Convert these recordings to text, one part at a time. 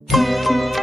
Música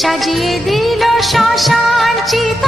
সাজিয়ে দিল শ্মশান চিতা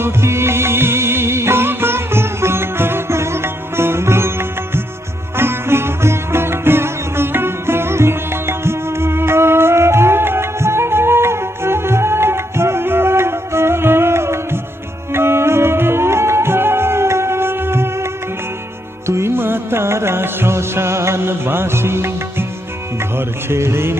দুটি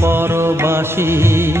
পরবাসী,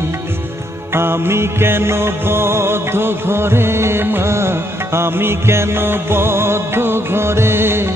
আমি কেন বদ্ধ ঘরে মা? আমি কেন বদ্ধ ঘরে?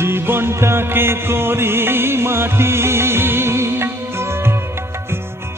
জীবনটাকে করি মাটি।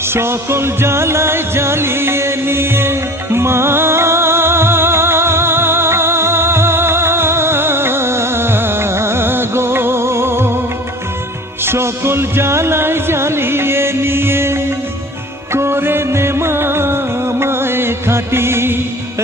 সকল জ্বালায় জ্বালিয়ে নিয়ে মা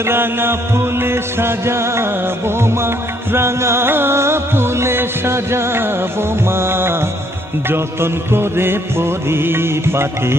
রাঙা ফুলে সাজাবো মা, রাঙা ফুলে সাজাবো মা। যতন করে পরি পরিপাটি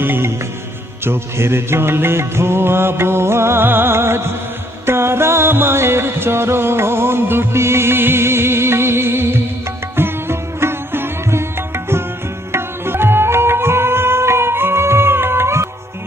চোখের জলে ধোয়াবো আজ, তারা মায়ের চরণ দুটি।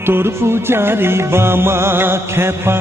তোর পূজারি বামা খেপা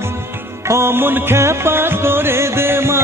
অমন খেপা করে দে মা।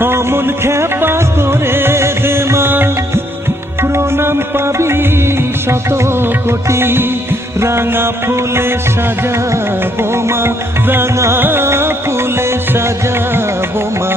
অমন খেপা করে দে মা। প্রণাম পাবি শত কোটি। রাঙা ফুলে সাজাবো মা। রাঙা ফুলে সাজাবো মা।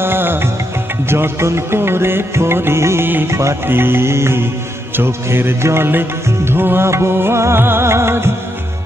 যতন করে পরিপাটি, চোখের জলে ধোয়াবো আজ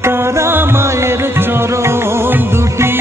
তারা মায়ের চরণ দুটি।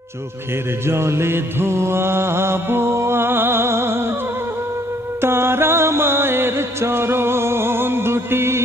চোখের জলে ধোয়াবো আজ তারা মায়ের চরণ দুটি।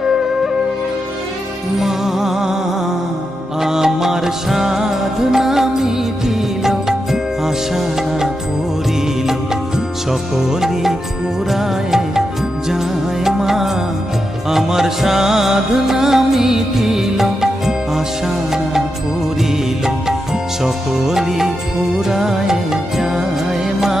সকলি পুরায় যায় মা।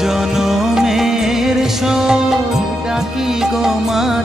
জনমের সব ডাকি গো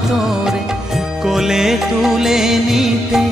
তোরে, কোলে তুলে নিতে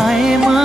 আয় মা।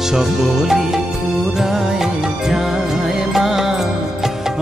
সকলি পুরায় যায় মা।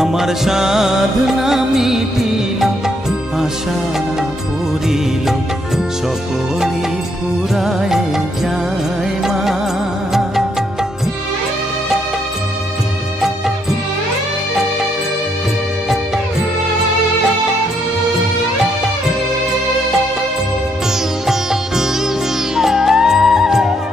আমার সাধনা মিটিল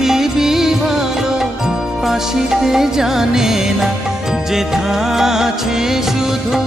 পৃথিবী ভালো বাসিতে জানে না যে আছে শুধু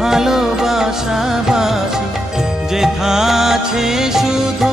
ভালোবাসা বাসি। যে আছে শুধু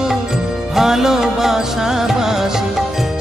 ভালোবাসাবাসি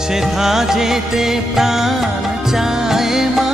সেথা যেতে প্রাণ চায় মা।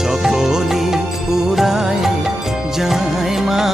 সকলি পুরায় যায় মা,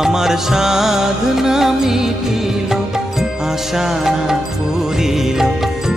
আমার সাধনা মিটিল আশা না পুরিল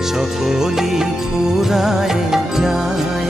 সকলি পুরায় যায়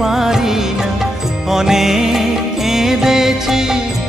পারি না। অনেক কেঁদেছি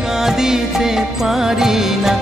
কাঁদিতে পারি না।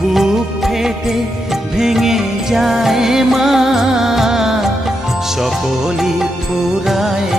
বুক ফেটে ভেঙে যায় মা। সকলি ফুরায়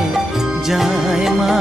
যায় মা।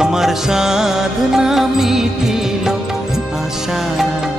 আমার সাধনা মিটিল, আশা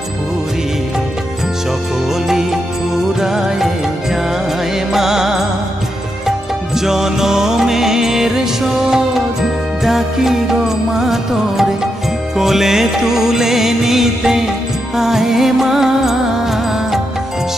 পুরিল সকলি ফুরায় যায় মা। জনমের শোধ ডাকি গো মা তোরে, কোলে তুলে নিতে আয় মা।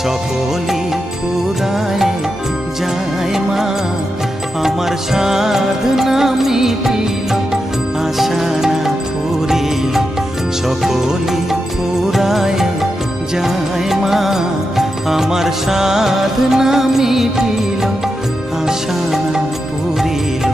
সকলি পুরায় যায় মা, আমার সাধনা মিটিল, আশা না পুরিল সকলি পুরায় যায় মা, আমার সাধনা মিটিল আশা না পুরিল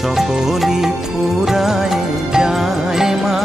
সকলি পুরায় যায় মা।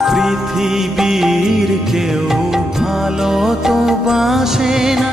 পৃথিবীর কেউ ভালো তো বাসে না,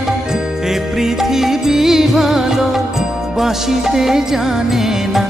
এ পৃথিবী ভালো বাসিতে জানে না।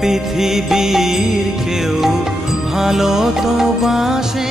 পৃথিবীর কেউ ভালো তো বাসে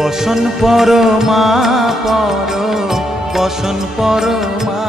বসন পরমা, পর, বসন পরমা।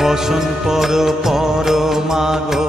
বসন পর পর মা গো,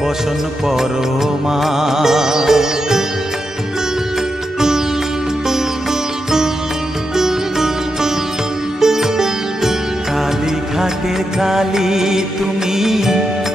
বসন পর মা কালী ঘাটের কালী, তুমি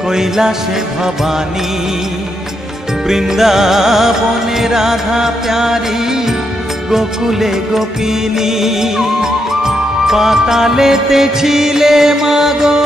কৈলাসে ভবানী। বৃন্দাবনে রাধা প্যারি গোকুলে গোপিনী। পাতালেতে ছিলে মাগো,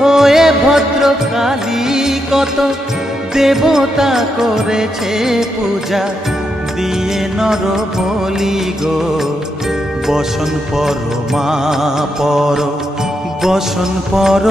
হয়ে ভদ্রকালী কত দেবতা করেছে পূজা। দিয়ে নর বলি গো, বসন পর মা, পর বসন পর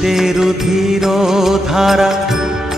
মা পশিতে রুধির ধারা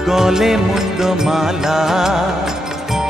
গলে মুন্ড মালা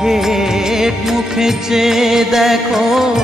হেট মুখে চেয়ে দেখো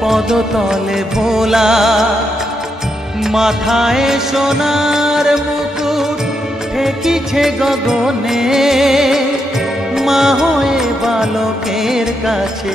পদতলে ভোলা। মাথায় সোনার মুকুট ঠেকিছে গগনে। মা হয়ে বালকের কাছে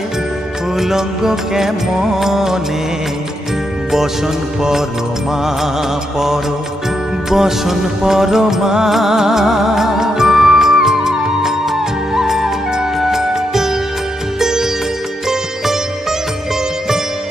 উলঙ্গ কেমনে? বসন পর মা পর। বসন পর মা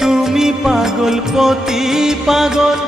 তুমি পাগল পতি পাগল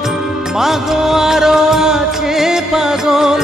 মাগো আরও আছে পাগল,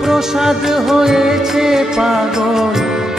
প্রসাদ হয়েছে পাগল,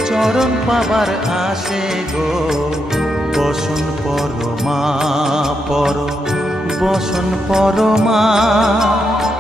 চরণ পাবার আসে গো। বসন পর মা পর, বসন পর মা বসন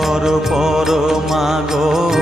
পর পর মা গো,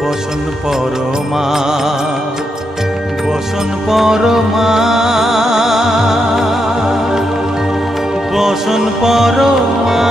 বসন পর মা। বসন পর মা। বসন পর মা।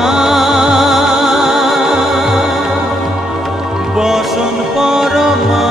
বসন পর মা।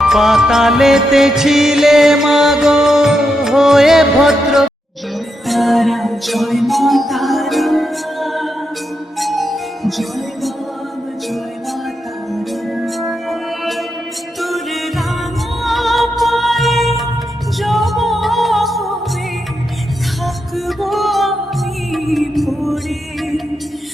পাতালেতে ছিলে হয়ে ভদ্র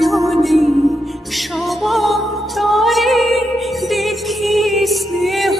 নয়নে সবার দেখি স্নেহ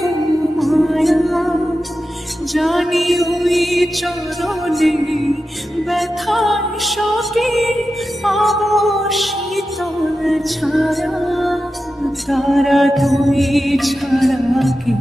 মায়া। জানি ওই চরণে ব্যথার শোকে পাব শীতল ছায়া। তারা তুই ছাড়া কে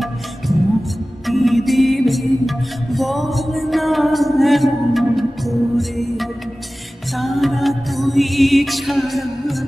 তুই ছাড়া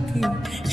কে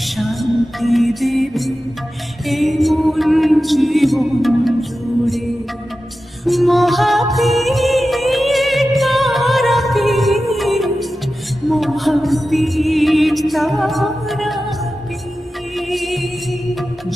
শান্তি দেবে এই মন জীবন জুড়ে। মহাবীর তারাপীঠ মহাবীর তারাপীঠ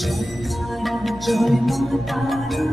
জয় তারা জয় মা তারা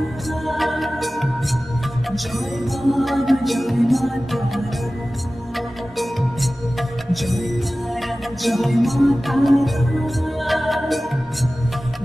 জয় মান জয় মা জয় মা তারা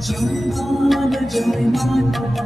জয় মান জয় মা তারা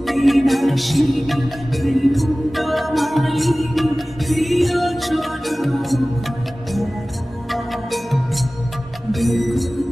দুর্গতিনাশিনী ত্রিপুণ্ড মালিনী প্রিয়জন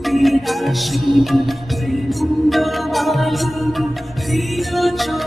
দুর্গতিনাশিনী ত্রিপুণ্ড মালিনী প্রিয়জন জয়